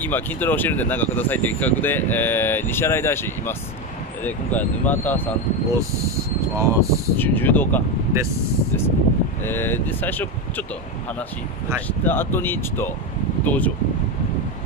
今筋トレをしてるんで何かくださいという企画で、えー、西新井大師います。で今回は沼田さんおっすお願いします。柔道家。です。です、えーで最初ちょっと話はいした後にちょっと道場。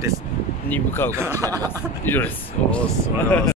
です。ねに向かう形になります。以上です。おっすお願いします。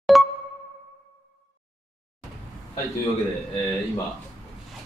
はいというわけで、えー今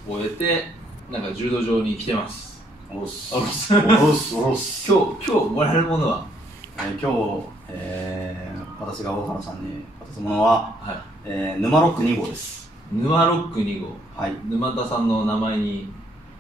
終えてなんか柔道場に来てます。おっす。あおっす。おっす。おっす。今日今日もらえるものは？えー今日、えー私が大原さんに渡すものは、はえー、沼ロック2号です。い沼ロック2号。はい。沼田さんの名前に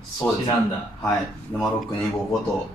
そうですちなんだはい。沼ロック2号ごと、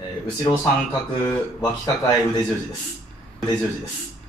えー、後ろ三角脇抱え腕十字です。腕十字です。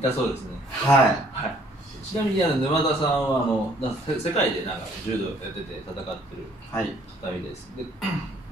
痛そうですね。はい。はい。ちなみにあの沼田さんはあの世界でなんか柔道やってて戦ってるはい。方みたいです。で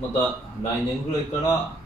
また来年ぐらいから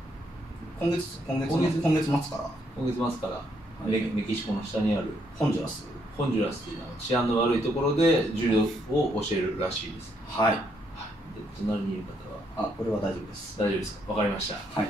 今月今月今月。今月末から。今月末からい。メメキシコの下にある。ホンジュラス。ホンジュラスっていうのは治安の悪いところで柔道を教えるらしいです、はい。はい、で隣にいる方は？あこれは大丈夫です。大丈夫ですか？わかりました。はい。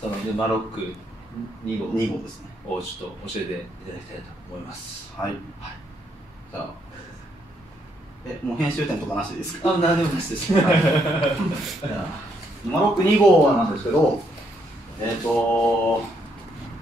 その沼ロック2号。2号ですね。をちょっと教えていただきたいと思います。はい。はい。じゃあえもう編集点とかなしでいいですか？あ何でもないです。じゃあ今ロック2号なんですけどえっ、と、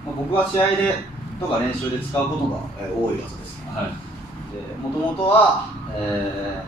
まあ、僕は試合でとか練習で使うことが、えー多い技です。はい。でもともとは、え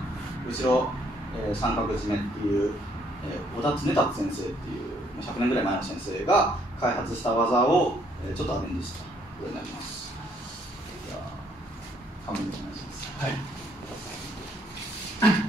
ー後ろ、えー三角締めっていう、えー小田常達先生っていうまあ100年ぐらい前の先生が開発した技を、えーちょっとアレンジしたこれになります。じゃあお願いします。はい。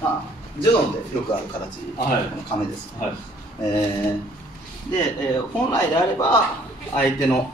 まあ柔道でよくある形、はい。この亀です、はい。えーで、えー本来であれば相手の、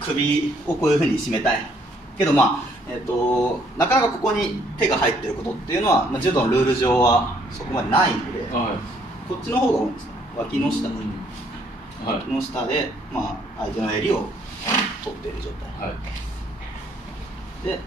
首をこういうふうに締めたい。けどまあえー、となかなかここに手が入ってることっていうのは、まあ、柔道のルール上はそこまでないのではこっちの方が多いんですね脇の下、いはい。脇の下で、まあ、相手の襟を取っている状態。はい。で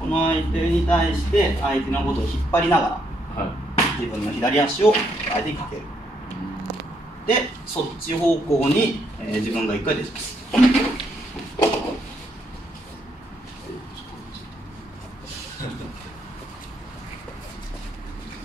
この相手に対して相手のことを引っ張りながらはい。自分の左足を相手にかけるでそっち方向に、えー自分が一回出します。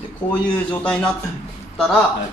でこういう状態になったら、はい。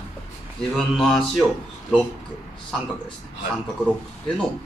自分の足をロック三角ですね、はい。三角ロックっていうのを引き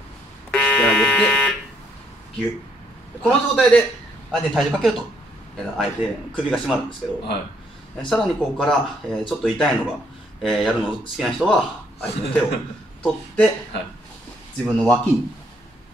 上げてギュッ。この状態で相手に体重かけると。えー相手首が締まるんですけど、はえーさらにここから、えーちょっと痛いのが、えーやるの好きな人は相手の手を 取っていはい。自分の脇に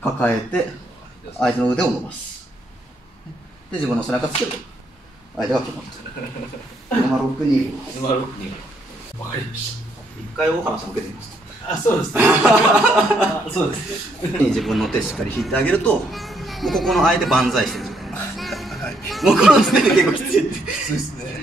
抱えて相手の腕を伸ばす。で自分の背中つけると相手が決まった沼ロックに沼ロックにわかりまし一回大原さん受けてみます。たあそうですね。あ そうですね。自分の手しっかり引いてあげるともうここの相手万歳してるもうこの時点で結構きついって。きついですね。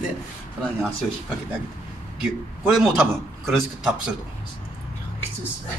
でさらに足を引っ掛けてあげてギュッこれもう多分苦しくタップすると思います。きついですね。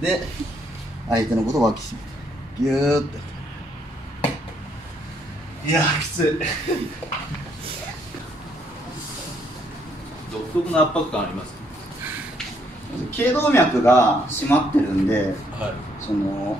で相手のことを脇締めてギューって。いやきつい。独特の圧迫感あります。頸動脈が締まってるんではい。その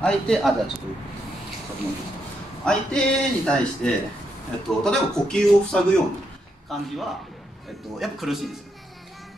相手あじゃあちょっと相手に対して、えっと、例えば呼吸を塞ぐような感じは、えっと、やっぱ苦しいんですよ。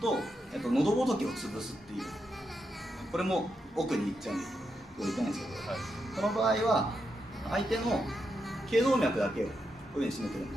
と、えっと、喉仏を潰すっていう。これも奥に行っちゃうんで言いたいんですけど。はい。この場合は相手の頸動脈だけをこういうふうに締めてるんで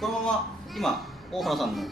このまま今大原さんの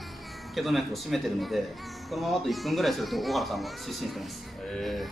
頸動脈を締めてるのでこのままあと1分ぐらいすると大原さんは失神してます。え。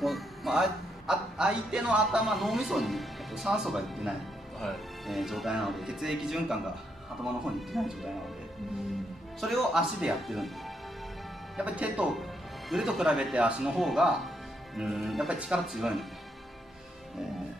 ここまあ、ああ相手の頭脳みそにえっと酸素がいってない、ー、はい。えー状態なので血液循環が頭の方にいってない状態なのでうん。それを足でやってるんでやっぱり手と腕と比べて足の方がうんやっぱり力強いの。で、え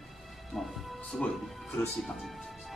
ーまあ、すごい苦しい感じになってます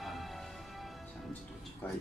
じゃあちょっと10回。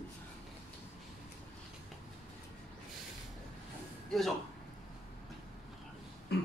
よいしょ。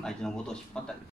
相手のことを引っ張ってあげる。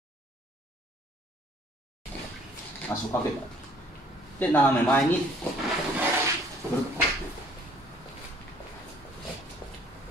足をかけてあげるで斜め前にくるっと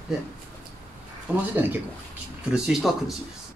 でここの時点で結構苦しい人は苦しいです。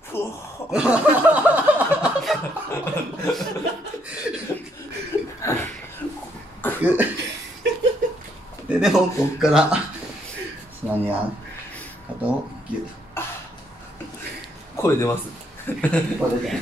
ででもこっからつまみは肩をギュッ声出ます。これで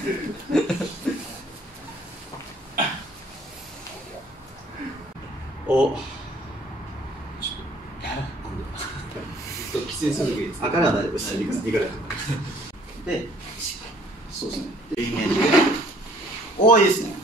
お規制するときですあからは大丈夫ですいくらいくらでそうですねでイメージでおーいいですね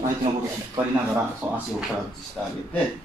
相手のことを引っ張りながらそう足をクラッチしてあげて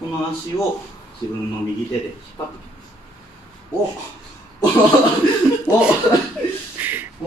この足を自分の右手で引っ張ってきますおおお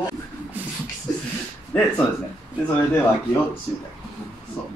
おでそうですねでそれで脇を締めてあげるそう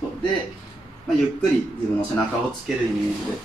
そうで、まあ、ゆっくり自分の背中をつけるイメージで。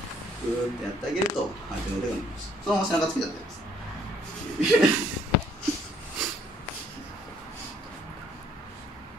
ぐーってやってあげると相手の腕が伸びます。そのまま背中つけちゃってます。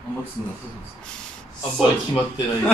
あんまりすんなさそうですあんまり決まってない。で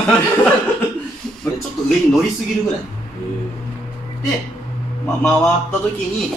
すでちょっと上に乗りすぎるぐらい。で、まあ、回った時に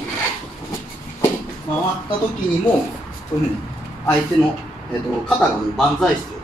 回った時にもこういうふうに相手の、えっと肩が万歳してる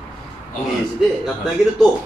イメージでやってあげると、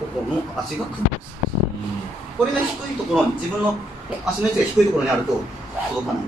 ここの足が組むんですこれが低いところに自分の足の位置が低いところにあると届かない。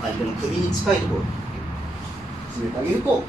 相手の首に近いところに詰めてあげるとはい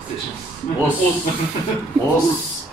失礼します。おっすおっす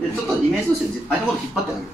でちょっとイメージとしてじ相手のこと引っ張ってあげる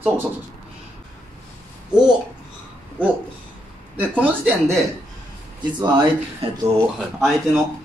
そうそうそう。おお。でこの時点で実は相手,、えっとはい。相手の、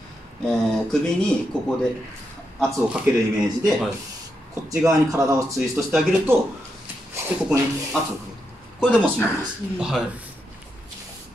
えー首にここで圧をかけるイメージで、はい。こっち側に体をツイストしてあげるとでここに圧をかける。これでもう締まります。はい。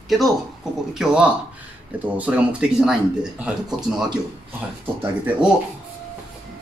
けどここ今日は、えっと、それが目的じゃないんで、はい。えっとこっちの脇をはい。取ってあげておい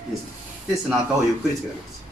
いです。ねで背中をゆっくりつけてあげます。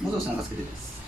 おもうちょっと背中つけてです。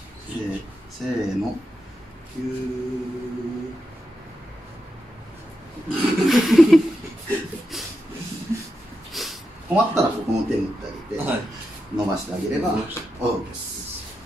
せーの 困ったらここの手持ってあげて、はい。伸ばしてあげれば OK です。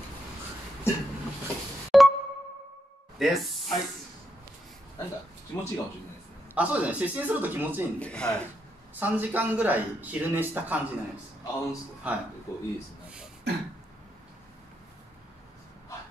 です。はい。なんか気持ちいいかもしれないですね。あそうですね。失神すると気持ちいいんで。はい。3時間ぐらい昼寝した感じになります。あ本当ですか？はい。結構いいですね。なんか。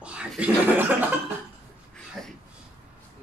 はい。はい。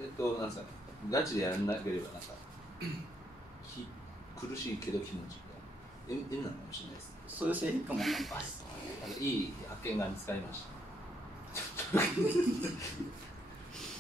えっとなんですかねガチでやらなければなんかき苦しいけど気持ちいいええなのかもしれないですね。そういう製品かもないいい発見が見つかりました。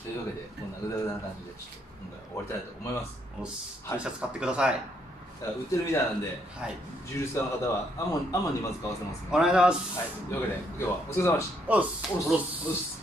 というわけでこんなうだうだな感じでちょっと今回は終わりたいと思います。おっす。ハイシャツ買ってください。だから売ってるみたいなんではい。重量家の方はアモンアモンにまず買わせますねお願いします。はい。というわけで今日はお疲れ様でした。おっす。おっす。おっす